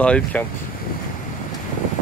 Sahil kent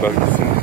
bölgesinde.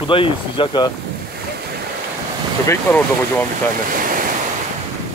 Su da iyi sıcak ha. Köpek var orada kocaman bir tane.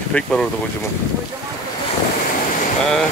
Köpek var orada kocaman. Ee,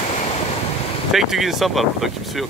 tek tük insan var burada kimse yok.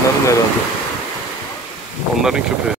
Onların herhalde. Onların köpeği.